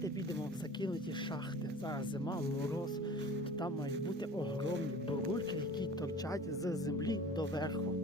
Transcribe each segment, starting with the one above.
Давайте підемо в закинуті шахти. Зараз зима, мороз, то там мають бути огромні бурульки, які торчать з землі до верху.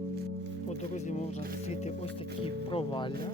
По дорозі можна зустріти ось такі провалля.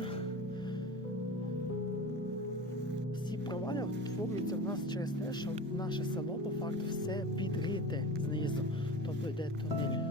Ці провалля утворюються в нас через те, що наше село по факту все підрите знизу. Тобто йде тунель,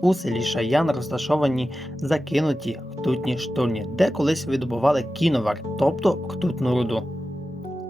У селі Шаян розташовані закинуті ртутні штольні, де колись видобували кіновар, тобто ртутну руду.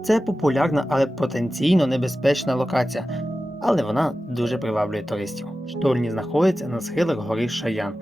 Це популярна, але потенційно небезпечна локація, але вона дуже приваблює туристів. Штольні знаходяться на схилах гори Шаян.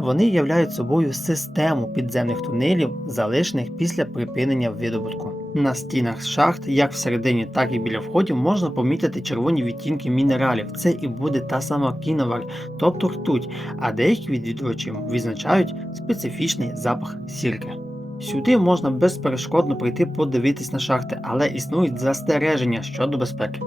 Вони являють собою систему підземних тунелів, залишених після припинення видобутку. На стінах шахт, як всередині, так і біля входів, можна помітити червоні відтінки мінералів. Це і буде та сама кіновар, тобто ртуть, а деякі відвідувачі відзначають специфічний запах сірки. Сюди можна безперешкодно прийти подивитись на шахти, але існують застереження щодо безпеки.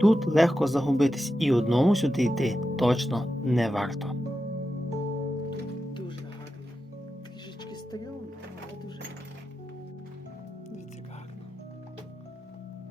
Тут легко загубитись, і одному сюди йти точно не варто.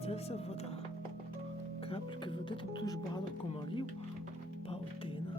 Це все вода. Крапельки води, тут дуже багато комарів, паутина.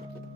Гарно.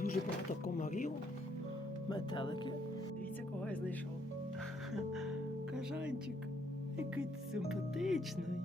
Дуже багато комарів, метелики. Дивіться, кого я знайшов. Кажанчик, який ти симпатичний.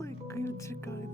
Який він шикарний.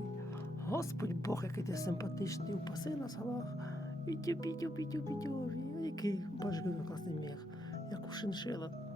Господь Бог, який ти симпатичний, упаси на салах. Пітю, пітю, пітю, пітю. Який божий класний міх, як у шиншила.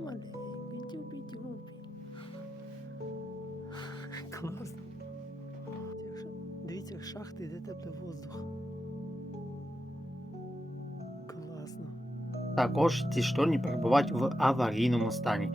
Маленький, пі. Класно. Дивіться, шахти йде теплий воздух. Класно. Також ці штольні перебувають в аварійному стані.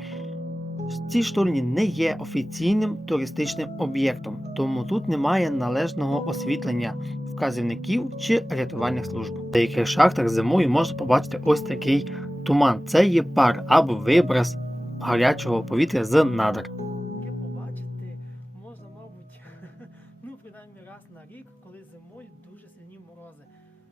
Ці штольні не є офіційним туристичним об'єктом, тому тут немає належного освітлення, вказівників чи рятувальних служб. В деяких шахтах зимою можна побачити ось такий туман. Це є пар або вибраз гарячого повітря з надр. Таке побачити можна, мабуть, ну, принаймні раз на рік, коли зимою дуже сильні морози.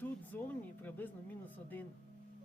Тут зовні приблизно мінус один,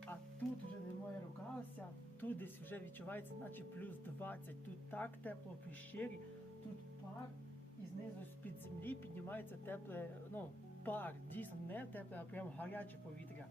а тут вже немає рукався, тут десь вже відчувається, наче плюс 20. Тут так тепло в пещері, тут пар, і знизу з-під землі піднімається тепле, ну, пар, дійсно не тепле, а прям гаряче повітря.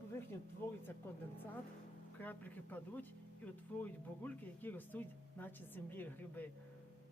Поверхні утворюється конденсат, крапельки падуть і утворюють бурульки, які ростуть, наче землі гриби.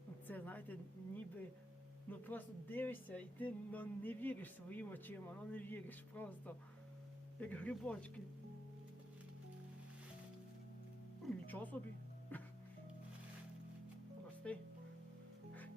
Ну, Це, знаєте, ніби ну просто дивишся і ти ну, не віриш своїм очима, ну не віриш просто. Як грибочки. Нічого собі. Рости.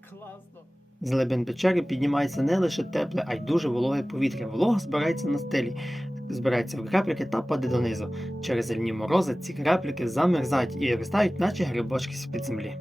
Класно. З глибин печери піднімається не лише тепле, а й дуже вологе повітря. Волога збирається на стелі, збирається в крапліки та паде донизу. Через зельні морози ці крапліки замерзають і ростають, наче грибочки з-під землі.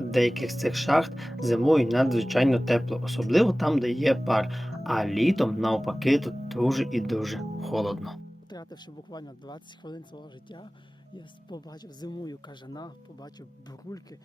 Деяких з цих шахт зимою надзвичайно тепло, особливо там, де є пар, а літом, навпаки, тут дуже і дуже холодно. Втративши буквально 20 хвилин свого життя, я побачив зимою кажана, побачив бурульки,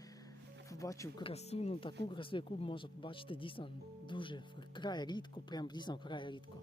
побачив красу, ну таку красу, яку можна побачити дійсно дуже вкрай рідко, прям дійсно вкрай рідко.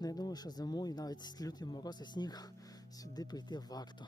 Ну, я думаю, що зимою навіть лютий мороз і сніг сюди прийти варто.